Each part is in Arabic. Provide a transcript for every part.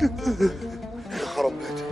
يا خراب بيتي.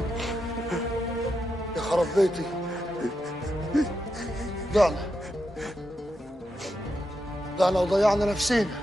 يا خراب بيتي. ضعنا. ضعنا وضيعنا نفسينا.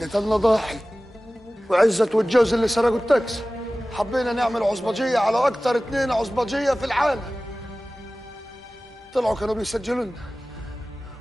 قتلنا ضاحي. وعزت والجوز اللي سرقوا التاكسي. حبينا نعمل عصبجية على أكتر اتنين عصبجية في العالم. طلعوا كانوا بيسجلوا لنا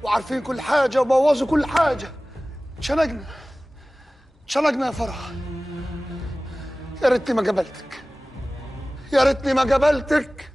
وعارفين كل حاجة وبوظوا كل حاجة. شنقنا شنقنا يا فرح. يا ريتني ما قابلتك. يا ريتني ما قابلتك.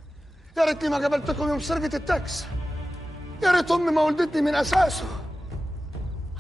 يا ريتني ما قابلتكم يوم سرقة التاكس يا ريت أمي ما ولدتني من أساسه.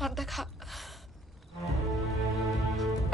عندك حق.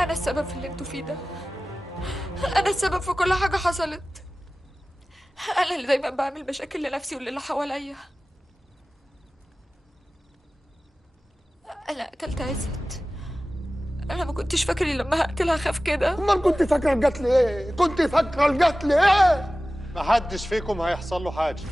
أنا السبب في اللي أنتوا فيه ده. أنا السبب في كل حاجة حصلت. أنا اللي دايما بعمل مشاكل لنفسي وللي حواليا. أنا قتلت عزت أنا ما كنتش فاكر إني لما هقتلها أخاف كده. أمال كنت فاكرة القتل إيه؟ كنت فاكرة القتل إيه؟ محدش فيكم هيحصل له حاجة.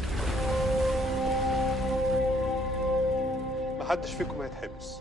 محدش فيكم هيتحبس.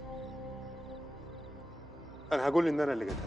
أنا هقول إن أنا اللي قتلته.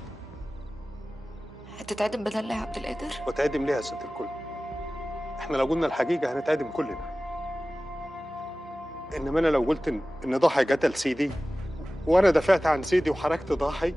هتتعدم بدلنا يا عبد القادر؟ واتعدم ليها يا ست الكل. إحنا لو قلنا الحقيقة هنتعدم كلنا. إنما أنا لو قلت إن إن ضحى قتل سيدي وأنا دافعت عن سيدي وحركت ضحي